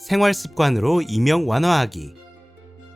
생활 습관으로 이명 완화하기.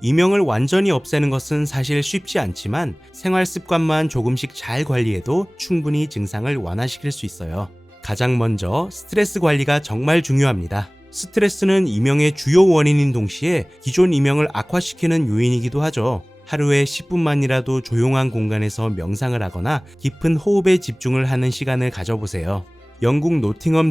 이명을 완전히 없애는 것은 사실 쉽지 않지만 생활 습관만 조금씩 잘 관리해도 충분히 증상을 완화시킬 수 있어요. 가장 먼저 스트레스 관리가 정말 중요합니다. 스트레스는 이명의 주요 원인인 동시에 기존 이명을 악화시키는 요인이기도 하죠. 하루에 10분만이라도 조용한 공간에서 명상을 하거나 깊은 호흡에 집중을 하는 시간을 가져보세요. 영국 노팅엄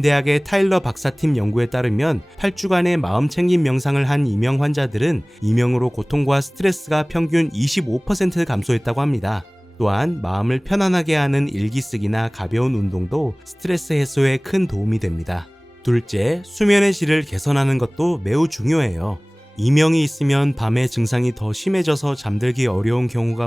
대학의 타일러 박사팀 연구에 따르면 8주간의 마음 챙김 명상을 한 이명 환자들은 이명으로 고통과 스트레스가 평균 25% 감소했다고 합니다. 또한 마음을 편안하게 하는 일기 쓰기나 가벼운 운동도 스트레스 해소에 큰 도움이 됩니다. 둘째, 수면의 질을 개선하는 것도 매우 중요해요. 이명이 있으면 밤에 증상이 더 심해져서 잠들기 어려운 경우가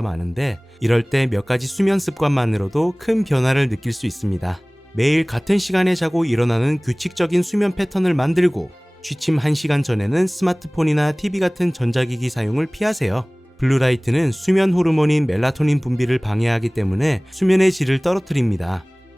많은데 이럴 때 몇 가지 수면 습관만으로도 큰 변화를 느낄 수 있습니다. 매일 같은 시간에 자고 일어나는 규칙적인 수면 패턴을 만들고 취침 1시간 전에는 스마트폰이나 TV 같은 전자기기 사용을 피하세요. 블루라이트는 수면 호르몬인 멜라토닌 분비를 방해하기 때문에 수면의 질을 떨어뜨립니다.